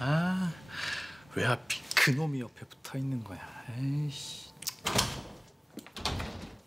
아, 왜 하필 그놈이 옆에 붙어 있는 거야? 에이씨.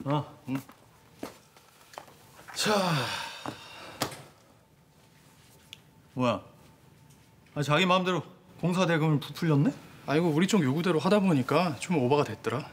어, 응. 자, 뭐야? 아, 자기 마음대로 공사 대금을 부풀렸네? 아이고 우리 쪽 요구대로 하다 보니까 좀 오버가 됐더라.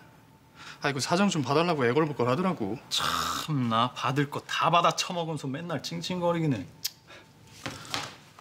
아이고 사정 좀 봐달라고 애걸복걸 하더라고. 참나 받을 거 다 받아 처먹으면서 맨날 찡찡거리기는.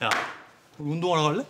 야, 우리 운동하러 갈래?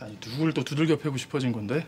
아니 누굴 또 두들겨 패고 싶어진 건데?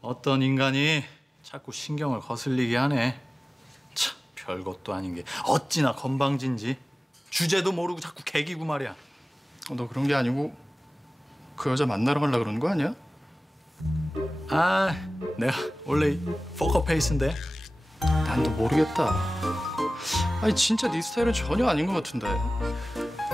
어떤 인간이 자꾸 신경을 거슬리게 하네. 참 별것도 아닌 게 어찌나 건방진지 주제도 모르고 자꾸 개기고 말이야. 어, 너 그런 게 아니고 그 여자 만나러 가려 그러는 거 아니야? 아, 내가 원래 포커페이스인데. 나도 모르겠다. 아니 진짜 네 스타일은 전혀 아닌 것 같은데.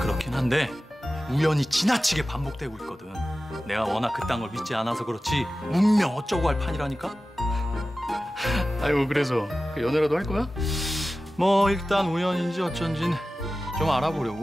그렇긴 한데 우연히 지나치게 반복되고 있거든. 내가 워낙 그딴 걸 믿지 않아서 그렇지 운명 어쩌고 할 판이라니까. 아이고 그래서 그 연애라도 할 거야? 뭐 일단 우연인지 어쩐진 좀 알아보려고.